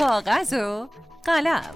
کاغذ و قلم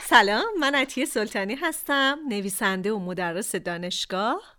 سلام من عطیه سلطانی هستم نویسنده و مدرس دانشگاه.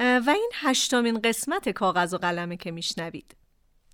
و این هشتمین قسمت کاغذ و قلمه که میشنوید.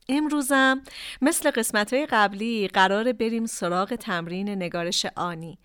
امروزم مثل قسمت های قبلی قراره بریم سراغ تمرین نگارش آنی.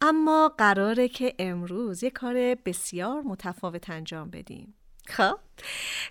اما قراره که امروز یه کار بسیار متفاوت انجام بدیم. خب.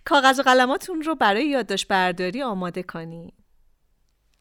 کاغذ و قلماتون رو برای یادداشت برداری آماده کنیم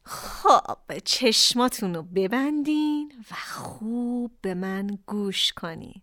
خب چشماتون رو ببندین و خوب به من گوش کنین.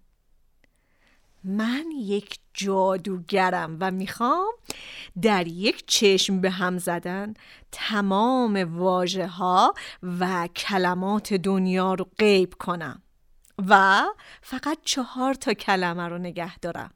من یک جادوگرم و می‌خوام در یک چشم به هم زدن تمام واژه ها و کلمات دنیا رو غیب کنم و فقط چهار تا کلمه رو نگه دارم.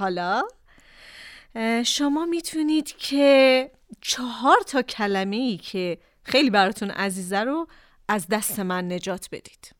حالا؟ شما می‌تونید که چهار تا کلمه ای که خیلی براتون عزیزه رو از دست من نجات بدید.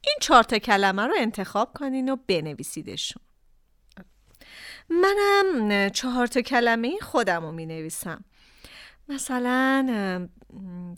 این چهار تا کلمه رو انتخاب کنین و بنویسیدشون. منم چهار تا کلمه خودم رو می نویسم مثلا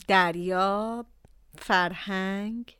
دریا فرهنگ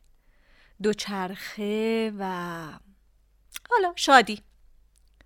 دوچرخه و حالا شادی.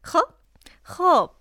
خب خب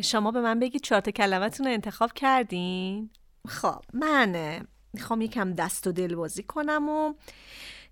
شما به من بگید چهار تا کلمتون رو انتخاب کردین؟ خب من می‌خوام یکم دست و دل بازی کنم و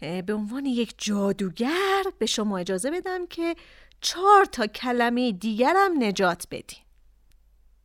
به عنوان یک جادوگر به شما اجازه بدم که چهار تا کلمه دیگرم نجات بدین.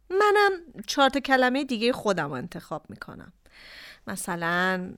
منم چهار تا کلمه دیگه خودم انتخاب می‌کنم. مثلا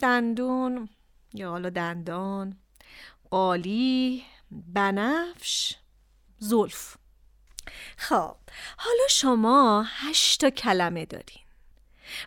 دندون یا حالا دندان قالی بنفش زلف. خب حالا شما هشت تا کلمه دارین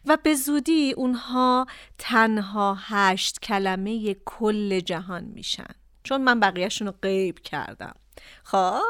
و به زودی اونها تنها هشت کلمه کل جهان میشن. چون من بقیهشون رو غیب کردم. خب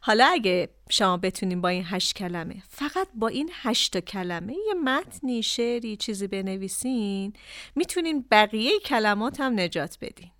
حالا اگه شما بتونین با این هشت کلمه فقط با این هشت کلمه یه متنی شعری چیزی بنویسین می‌تونین بقیه کلمات هم نجات بدین.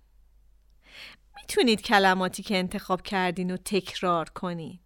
می‌تونید کلماتی که انتخاب کردین رو تکرار کنین.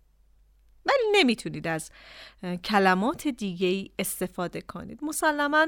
ولی نمی‌تونید از کلمات دیگه ای استفاده کنید. مسلما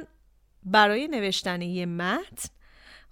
برای نوشتن یه متن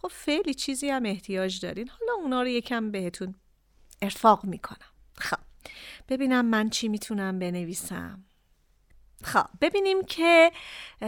خب فعلی چیزی هم احتیاج دارین. حالا اونا رو یکم بهتون ارفاق می‌کنم. خب ببینم من چی می‌تونم بنویسم. خب ببینیم که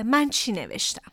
من چی نوشتم.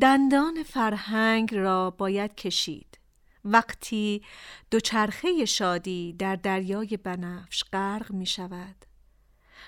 دندان فرهنگ را باید کشید. وقتی دوچرخه شادی در دریای بنفش غرق می شود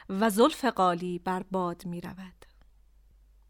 و زلف قالی بر باد می رود.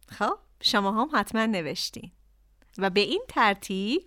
خب شما هم حتما نوشتین. و به این ترتیب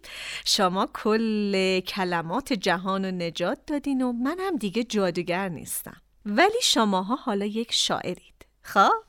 شما کل کلمات جهان رو نجات دادین و من هم دیگه جادوگر نیستم. ولی شماها حالا یک شاعرید. خب؟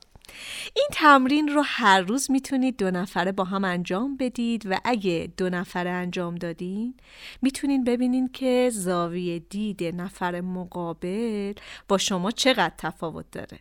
تمرین رو هر روز می‌تونید دو نفره با هم انجام بدید و اگه دو نفره انجام دادین می‌تونین ببینین که زاویه دید نفر مقابل با شما چقدر تفاوت داره.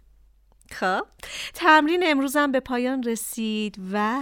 خب تمرین امروزم به پایان رسید و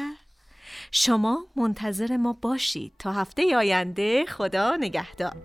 شما منتظر ما باشید. تا هفته آینده خدا نگهدار.